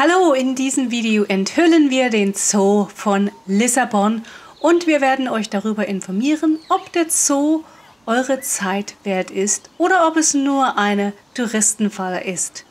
Hallo, in diesem Video enthüllen wir den Zoo von Lissabon und wir werden euch darüber informieren, ob der Zoo eure Zeit wert ist oder ob es nur eine Touristenfalle ist.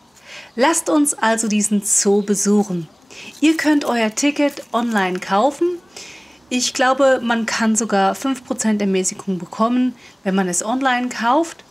Lasst uns also diesen Zoo besuchen. Ihr könnt euer Ticket online kaufen. Ich glaube, man kann sogar 5% Ermäßigung bekommen, wenn man es online kauft.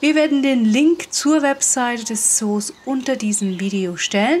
Wir werden den Link zur Webseite des Zoos unter diesem Video stellen.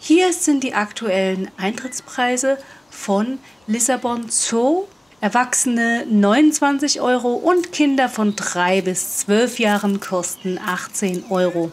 Hier sind die aktuellen Eintrittspreise von Lissabon Zoo. Erwachsene 29 Euro und Kinder von 3 bis 12 Jahren kosten 18 Euro.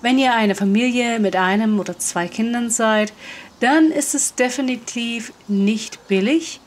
Wenn ihr eine Familie mit einem oder zwei Kindern seid, dann ist es definitiv nicht billig.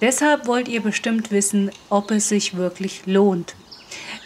Deshalb wollt ihr bestimmt wissen, ob es sich wirklich lohnt.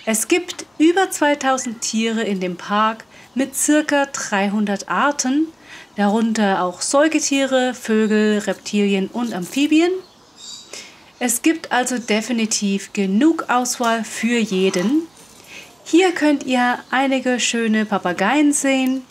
Es gibt über 2000 Tiere in dem Park mit circa 300 Arten darunter auch Säugetiere, Vögel, Reptilien und Amphibien. Es gibt also definitiv genug Auswahl für jeden. Hier könnt ihr einige schöne Papageien sehen.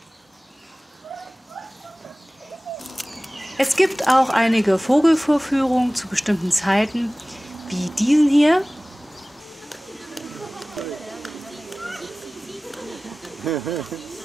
Es gibt auch einige Vogelvorführungen zu bestimmten Zeiten, wie diesen hier.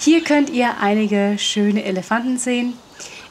Hier könnt ihr einige schöne Elefanten sehen.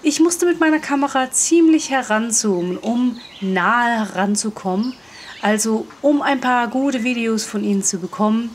Ich musste mit meiner Kamera ziemlich heranzoomen, um nahe heranzukommen, also um ein paar gute Videos von ihnen zu bekommen.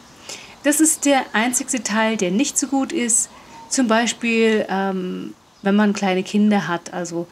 Das ist der einzige Teil, der nicht so gut ist. Zum Beispiel, ähm, wenn man kleine Kinder hat. Also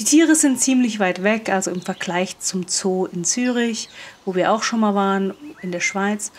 die Tiere sind ziemlich weit weg, also im Vergleich zum Zoo in Zürich, wo wir auch schon mal waren, in der Schweiz,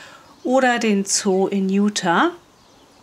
oder den Zoo in Utah.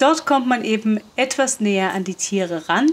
Dort kommt man eben etwas näher an die Tiere ran.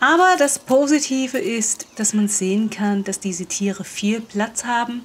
Aber das Positive ist, dass man sehen kann, dass diese Tiere viel Platz haben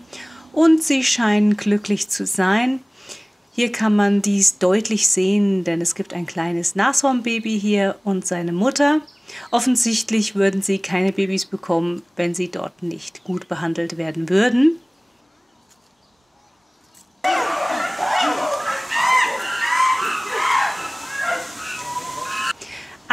und sie scheinen glücklich zu sein. Hier kann man dies deutlich sehen, denn es gibt ein kleines Nashornbaby hier und seine Mutter. Offensichtlich würden sie keine Babys bekommen, wenn sie dort nicht gut behandelt werden würden.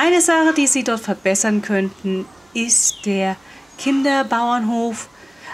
Eine Sache, die Sie dort verbessern könnten, ist der Kinderbauernhof.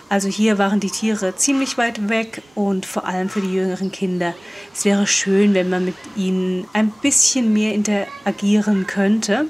Also hier waren die Tiere ziemlich weit weg und vor allem für die jüngeren Kinder. Es wäre schön, wenn man mit ihnen ein bisschen mehr interagieren könnte.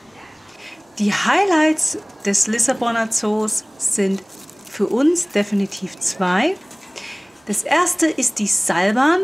Die Highlights des Lissabonner Zoos sind für uns definitiv zwei. Das erste ist die Seilbahn.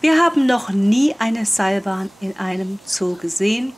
Wir haben noch nie eine Seilbahn in einem Zoo gesehen.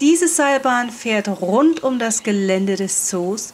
Diese Seilbahn fährt rund um das Gelände des Zoos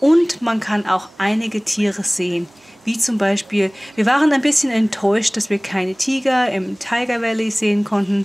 und man kann auch einige Tiere sehen, wie zum Beispiel, wir waren ein bisschen enttäuscht, dass wir keine Tiger im Tiger Valley sehen konnten,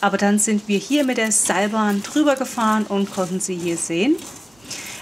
aber dann sind wir hier mit der Seilbahn drüber gefahren und konnten sie hier sehen.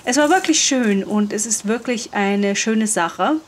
Es war wirklich schön und es ist wirklich eine schöne Sache.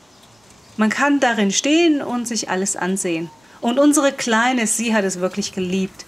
Man kann darin stehen und sich alles ansehen. Und unsere Kleine, sie hat es wirklich geliebt.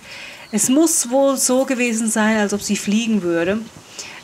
Es muss wohl so gewesen sein, als ob sie fliegen würde.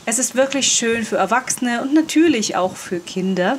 Es ist wirklich schön für Erwachsene und natürlich auch für Kinder.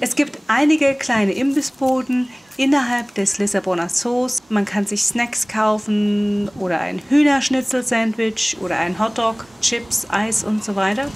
Es gibt einige kleine Imbissboden innerhalb des Lissabonner Zoos. Man kann sich Snacks kaufen oder ein Hühnerschnitzel-Sandwich oder ein Hotdog, Chips, Eis und so weiter.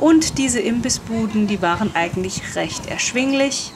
Und diese Imbissbuden, die waren eigentlich recht erschwinglich.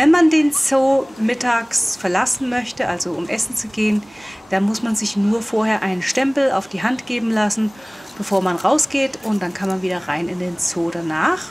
Wenn man den Zoo mittags verlassen möchte, also um essen zu gehen, dann muss man sich nur vorher einen Stempel auf die Hand geben lassen, bevor man rausgeht und dann kann man wieder rein in den Zoo danach.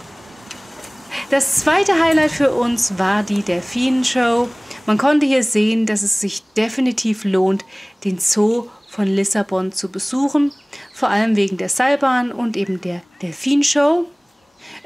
Das zweite Highlight für uns war die Delfinenshow. Man konnte hier sehen, dass es sich definitiv lohnt, den Zoo von Lissabon zu besuchen, vor allem wegen der Seilbahn und eben der Delfinshow.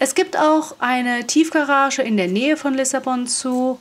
Es gibt auch eine Tiefgarage in der Nähe von Lissabon Zoo.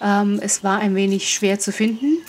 Ähm, es war ein wenig schwer zu finden,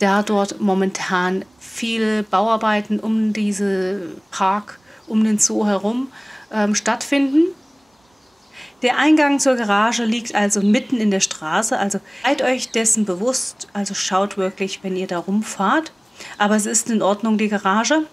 da dort momentan viele Bauarbeiten um diesen Park, um den Zoo herum ähm, stattfinden. Der Eingang zur Garage liegt also mitten in der Straße, also seid euch dessen bewusst, also schaut wirklich, wenn ihr da rumfahrt. Aber es ist in Ordnung, die Garage.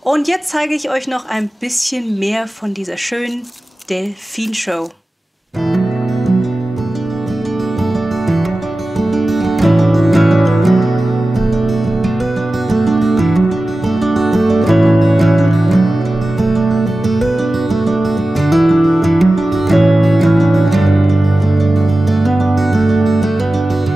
Und jetzt zeige ich euch noch ein bisschen mehr von dieser schönen Delfinshow.